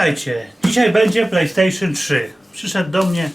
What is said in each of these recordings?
Słuchajcie, dzisiaj będzie PlayStation 3. Przyszedł do mnie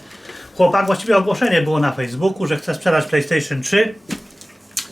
chłopak, właściwie ogłoszenie było na Facebooku, że chce sprzedać PlayStation 3.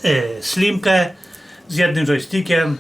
Yy, slimkę z jednym joystickiem.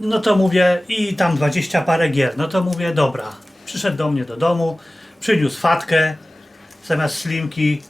No to mówię, i tam 20 parę gier. No to mówię, dobra. Przyszedł do mnie do domu, przyniósł fatkę zamiast slimki,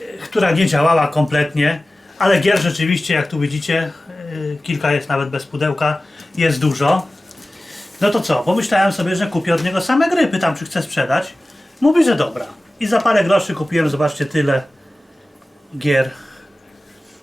yy, która nie działała kompletnie, ale gier rzeczywiście, jak tu widzicie, yy, kilka jest nawet bez pudełka, jest dużo. No to co? Pomyślałem sobie, że kupię od niego same gry. Pytam, czy chce sprzedać. Mówi, że dobra. I za parę groszy kupiłem, zobaczcie, tyle gier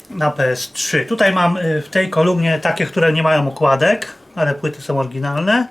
na PS3. Tutaj mam y, w tej kolumnie takie, które nie mają okładek, ale płyty są oryginalne.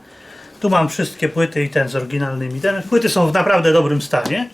Tu mam wszystkie płyty i ten z oryginalnymi. Te płyty są w naprawdę dobrym stanie.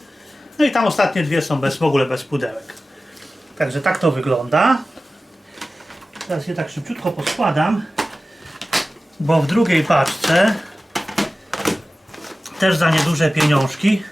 No i tam ostatnie dwie są bez, w ogóle bez pudełek. Także tak to wygląda. Teraz je tak szybciutko poskładam bo w drugiej paczce też za nieduże pieniążki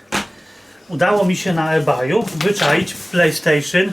udało mi się na eBayu wyczaić PlayStation.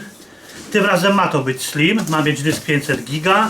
Tym razem ma to być Slim, ma mieć dysk 500 giga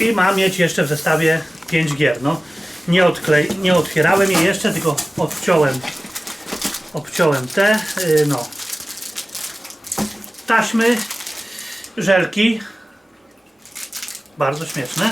i ma mieć jeszcze w zestawie 5 gier. No, nie, odklej, nie otwierałem jej jeszcze, tylko odciąłem obciąłem te yy, no. Taśmy żelki. Bardzo śmieszne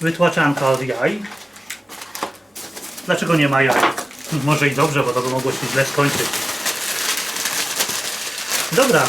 wytłaczanka od jaj. Dlaczego nie ma jaj? Może i dobrze, bo to by mogło się źle skończyć. Dobra.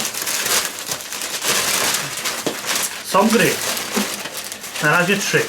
Są gry. Na razie trzy.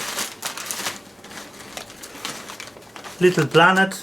Little Planet.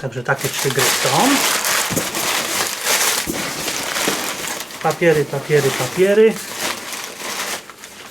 Także takie trzy gry są. Papiery, papiery, papiery.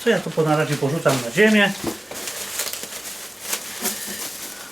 Co ja tu po na razie porzucam na ziemię.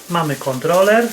Mamy kontroler.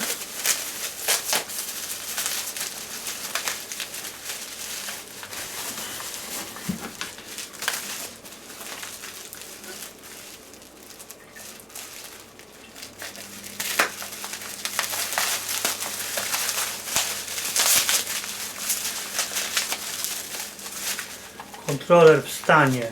Kontroler w stanie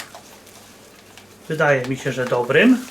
Wydaje mi się, że dobrym.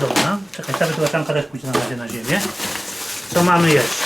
Dobra, czekaj, ta wytłaczanka też pójdzie na razie na ziemię. Co mamy jeszcze?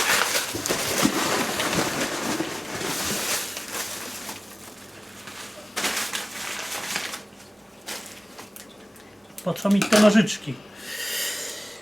Po co mi te nożyczki?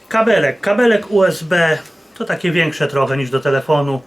Kabelek, kabelek USB to takie większe trochę niż do telefonu.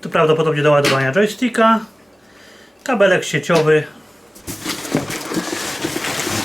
To prawdopodobnie do ładowania joysticka. Kabelek sieciowy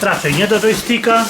raczej nie do joysticka.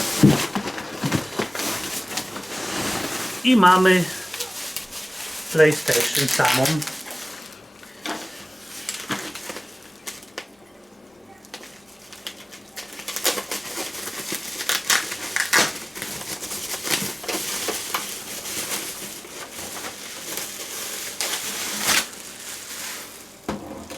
I mamy PlayStation samą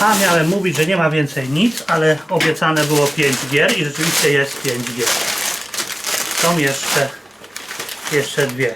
Aha, miałem mówić, że nie ma więcej nic, ale obiecane było 5 gier i rzeczywiście jest 5 gier. Są jeszcze jeszcze dwie.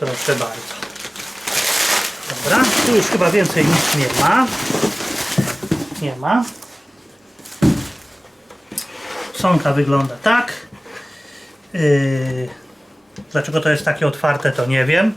Proszę bardzo. Dobra, tu już chyba więcej nic nie ma. Nie ma. Sonka wygląda tak. Yy, dlaczego to jest takie otwarte, to nie wiem.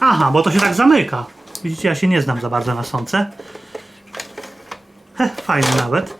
Aha, bo to się tak zamyka. Widzicie, ja się nie znam za bardzo na sące. He, fajny nawet.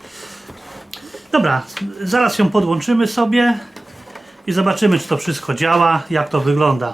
Dobra, zaraz ją podłączymy sobie i zobaczymy, czy to wszystko działa, jak to wygląda.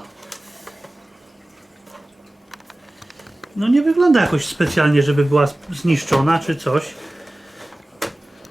No nie wygląda jakoś specjalnie, żeby była zniszczona czy coś.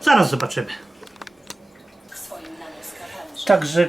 Zaraz zobaczymy. Także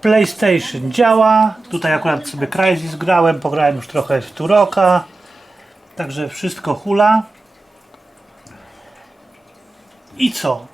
PlayStation działa. Tutaj akurat sobie Crysis grałem, pograłem już trochę w Turoka. Także wszystko hula. I co?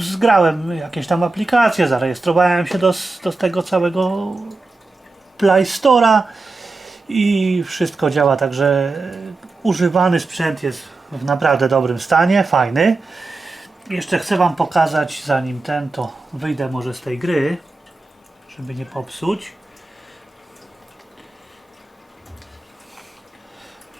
Zgrałem jakieś tam aplikacje, zarejestrowałem się do, do tego całego Play Store'a i wszystko działa, także używany sprzęt jest w naprawdę dobrym stanie, fajny. Jeszcze chcę Wam pokazać, zanim ten, to wyjdę może z tej gry, żeby nie popsuć.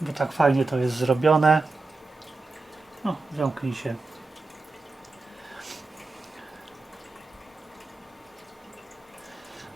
Bo tak fajnie to jest zrobione. No, zamknij się.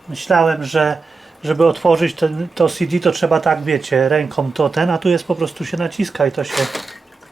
Myślałem, że żeby otworzyć ten, to CD, to trzeba tak, wiecie, ręką to ten, a tu jest po prostu się naciska i to się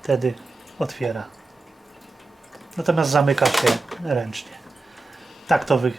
wtedy otwiera. Natomiast zamyka się ręcznie. Tak to, wy,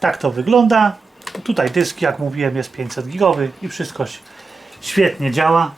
tak to wygląda. Tutaj dysk, jak mówiłem, jest 500 gigowy i wszystko świetnie działa.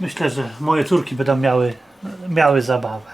Myślę, że moje córki będą miały, miały zabawę.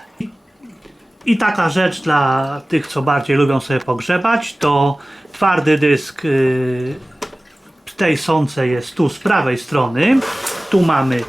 I- taka rzecz dla tych, co bardziej lubią sobie pogrzebać, to twardy dysk yy, tej sące jest tu z prawej strony. Tu mamy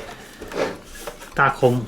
taką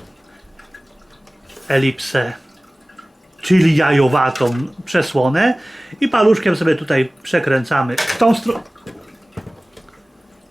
elipsę, czyli jajowatą przesłonę i paluszkiem sobie tutaj przekręcamy w tą stronę.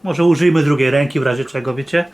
Może użyjmy drugiej ręki w razie czego, wiecie?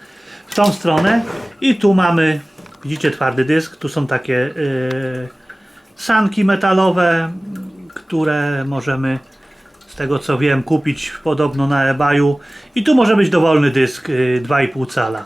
W tą stronę i tu mamy, widzicie twardy dysk, tu są takie yy, sanki metalowe, które możemy z tego co wiem kupić podobno na eBayu i tu może być dowolny dysk yy, 2,5 cala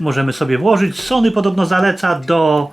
możemy sobie włożyć. Sony podobno zaleca do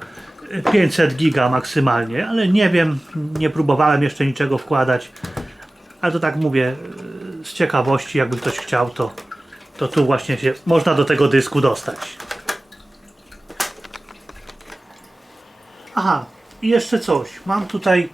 500 giga maksymalnie, ale nie wiem, nie próbowałem jeszcze niczego wkładać. Ale to tak mówię, yy, z ciekawości, jakby ktoś chciał, to, to tu właśnie się można do tego dysku dostać. Aha, i jeszcze coś. Mam tutaj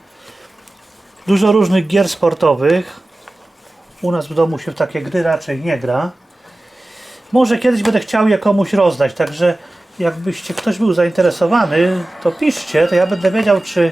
dużo różnych gier sportowych. U nas w domu się w takie gry raczej nie gra. Może kiedyś będę chciał je komuś rozdać, także jakbyście ktoś był zainteresowany, to piszcie, to ja będę wiedział, czy,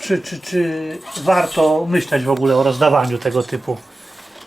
czy, czy, czy warto myśleć w ogóle o rozdawaniu tego typu,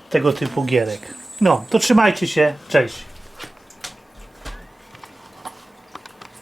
tego typu gierek. No, to trzymajcie się, cześć.